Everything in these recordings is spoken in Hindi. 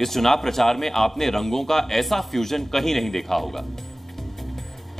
इस चुनाव प्रचार में आपने रंगों का ऐसा फ्यूजन कहीं नहीं देखा होगा।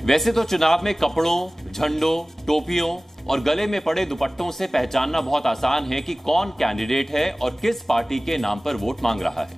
वैसे तो चुनाव में कपड़ों, झंडों, टोपियों और गले में पड़े दुपट्टों से पहचानना बहुत आसान है कि कौन कैंडिडेट है और किस पार्टी के नाम पर वोट मांग रहा है।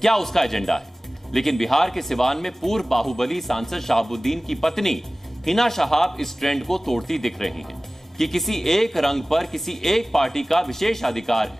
क्या उसका एजेंडा है? लेकिन बिहार के सिवान में पूर्व बाहुबली सांसद शाहबुद्दीन की पत्नी हिना शहाब इस ट्रेंड को तोड़ती दिख रही हैं कि किसी एक रंग पर किसी एक पार्टी का विशेष अधिकार है।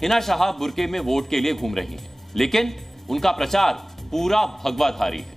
हिना शहाब बुरके में वोट के लिए घूम रही हैं। लेकिन उनका प्रचार पूरा भगवाधारी है।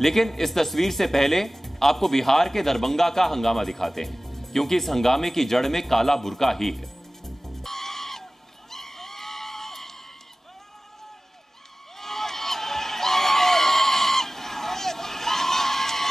लेकिन इस तस्वीर से पहले आपको बिहार के दरभंगा का हंगामा दिखाते हैं, क्योंकि इस हंगामे की जड़ में काला बुरका ही है।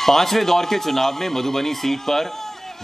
पाँचवें दौर के चुनाव में मधुबनी सीट पर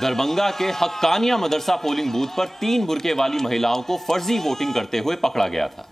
दरभंगा के हक्कानिया मदरसा पोलिंग बूथ पर तीन बुरके वाली महिलाओं को फर्जी वोटिंग करते हुए पकड़ा गया था।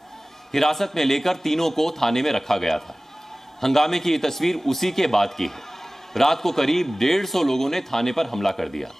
हिरासत में लेकर तीनों को थाने में रखा गया था। हंगामे की ये तस्वीर उसी के बाद की है। रात को करीब डेढ़ सौ लोगों ने थाने पर हमला कर दिया।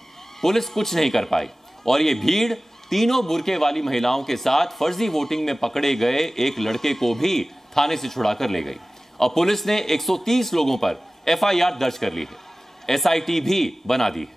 पुलिस कुछ नहीं कर पाई और ये भीड़ तीनों बुरके वाली महिलाओं के साथ फर्जी वोटिंग में पकड़े गए एक लड़के को भी थाने से छुड़ाकर ले गई। और पुलिस ने 130 लोगों पर एफआईआर दर्ज कर ली है। एसआईटी भी बना दी है।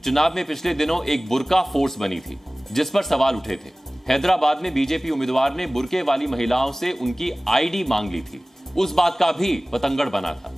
चुनाव में पिछले दिनों एक बुरका फोर्स बनी थी, जिस पर सवाल उठे थे। हैदराबाद में बीजेपी उम्मीदवार ने बुरके वाली महिलाओं से उनकी आईडी मांग ली थी। उस बात का भी पतंगड़ बना था।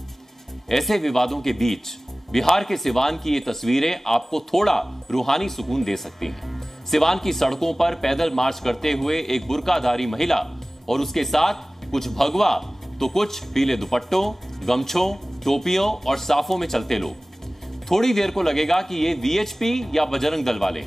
ऐसे विवादों के बीच बिहार के सिवान की ये तस्वीरें आपको थोड़ा रूहानी सुकून दे सकती हैं। सिवान की सड़कों पर पैदल मार्च करते हुए एक बुरकाधारी महिला और उसके साथ कुछ भगवा तो कुछ पीले दुपट्टों, गमछों, टोपियों और साफों में चलते लोग। थोड़ी देर को लगेगा कि ये वीएचपी या बजरंग दल वाले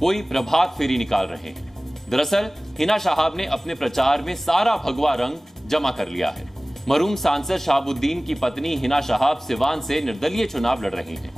कोई प्रभात फेरी निकाल रहे हैं। दरअसल, हिना शहाब ने अपने प्रचार में सारा भगवा रंग जमा कर लिया है। मरूम सांसद शहाबुद्दीन की पत्नी हिना शहाब सिवान से निर्दलीय चुनाव लड़ रही हैं।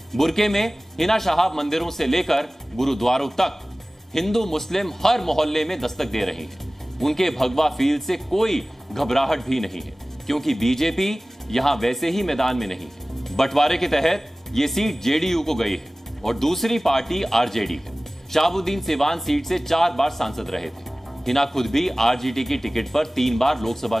बुरके में हिना शहाब मंदिरों से लेकर गुरुद्वारों तक हिंदू मुस्लिम हर मोहल्ले में दस्तक दे रही हैं। उनके भगवा फील से कोई घबराहट भी नहीं है, क्योंकि बीजेपी यहाँ वैसे ही मैदान में नहीं है। बंटवारे के तहत ये सीट जेडीयू को गई है और दूसरी पार्टी आरजेडी है। शाहबुद्दीन सिवान सीट से चार बार सांसद रहे थे। हिना खुद भी आरजीटी की टिकट पर तीन बार लोकसभा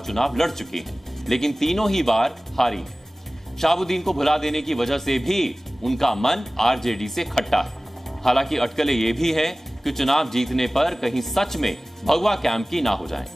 चुनाव लड़ चुकी हैं, लेकिन तीनों ही बार हारी हैं। शाहबुद्दीन को भुला देने की वजह से भी उनका मन आरजेडी से खट्टा है। हालाँकि अटकलें ये भी है कि चुनाव जीतने पर कहीं सच में भगवा कैंप की ना हो जाए।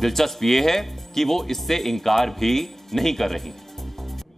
दिलचस्प ये है कि वो इससे इनकार भी नहीं कर रही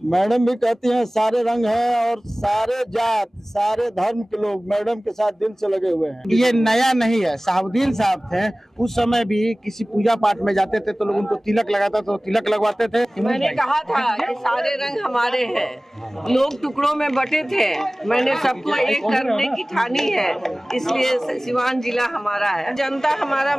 मैडम भी कहती हैं सारे रंग हैं और सारे जात सारे धर्म के लोग मैडम के साथ दिल से लगे हुए हैं। ये नया नहीं है साहुद्दीन साहब थे उस समय भी किसी पूजा पाठ में जाते थे तो लोग उनको तिलक लगाता तो तिलक लगवाते थे। मैंने कहा था कि सारे रंग हमारे हैं लोग टुकड़ों में बटे थे। मैंने सबको एक करने की ठानी है इसलिए सिवान जिला हमारा है। जनता हमारा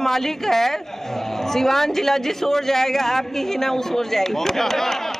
मालिक है सिवान जिला जिस ओर जाएगा आपकी हिना उस ओर जाएगी।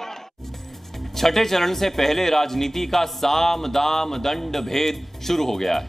छठे चरण से पहले राजनीति का साम दाम दंड भेद शुरू हो गया है।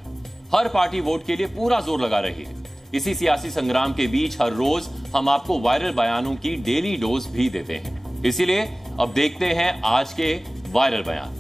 हर पार्टी वोट के लिए पूरा ज़ोर लगा रही है। इसी सियासी संग्राम के बीच हर रोज हम आपको वायरल बयानों की डेली डोज भी देते हैं। इसीलिए अब देखते हैं आज के वायरल बयान।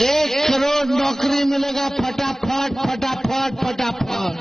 एक करोड़ नौकरी मिलेगा फटाफट फटाफट फटाफट।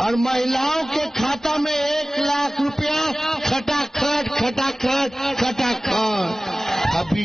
और महिलाओं के खाता में एक लाख रुपया, खटाखट खटाखट खटाखट।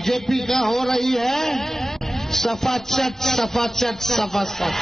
बीजेपी का हो रही है। सफ़ा चट सफ़ा चट सफ़ा चट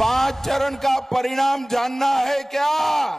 पाँच चरण का परिणाम जानना है क्या?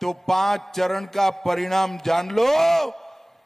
तो पाँच चरण का परिणाम जान लो।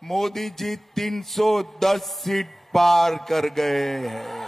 मोदी जी 310 सीट पार कर गए हैं।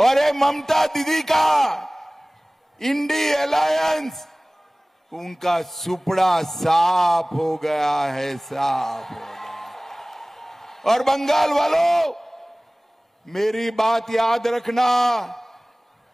और ये ममता दीदी का, इंडी अलायंस, उनका सुपड़ा साफ़ हो गया है, साफ़ हो गया। और बंगाल वालों, मेरी बात याद रखना,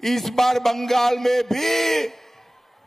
इस बार बंगाल में भी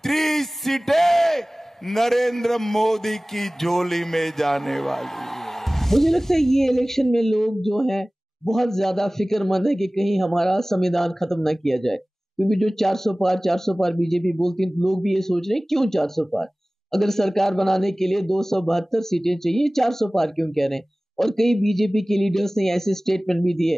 तीस सीटें नरेंद्र मोदी की झोली में जाने वाली है। मुझे लगता है ये इलेक्शन में लोग जो है, बहुत ज़्यादा फिक्रमंद है कि कहीं हमारा संविधान खत्म ना किया जाए। क्योंकि जो 400 पार 400 पार बीजेपी बोलती है, लोग भी ये सोच रहे हैं, क्यों 400 पार? अगर सरकार बनाने के लिए दो सौ बहत्तर सीटें चाहिए 400 पार क्यों कह रहे हैं? और कई बीजेपी के लीडर्स ने ऐसे स्टेटमेंट भी दिए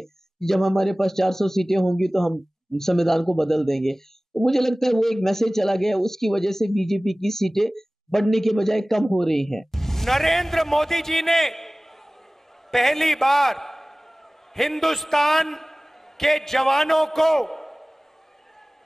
कि जब हमारे पास 400 सीटें होंगी तो हम संविधान को बदल देंगे। तो मुझे लगता है वो एक मैसेज चला गया उसकी वजह से बीजेपी की सीटें बढ़ने के बजाय कम हो रही हैं। नरेंद्र मोदी जी ने पहली बार हिंदुस्तान के जवानों को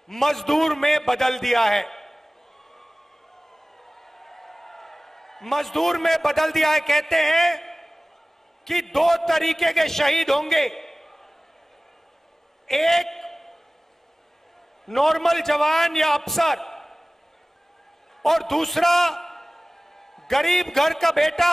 मजदूर में बदल दिया है। मजदूर में बदल दिया है, कहते हैं कि दो तरीके के शहीद होंगे। एक नॉर्मल जवान या अफसर, और दूसरा गरीब घर का बेटा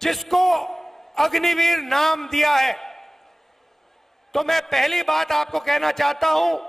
जिसको अग्निवीर नाम दिया है। तो मैं पहली बात आपको कहना चाहता हूँ,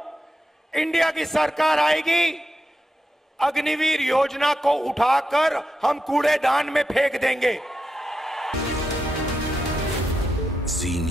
इंडिया की सरकार आएगी, अग्निवीर योजना को उठाकर हम कूड़ेदान में फेंक देंगे। जी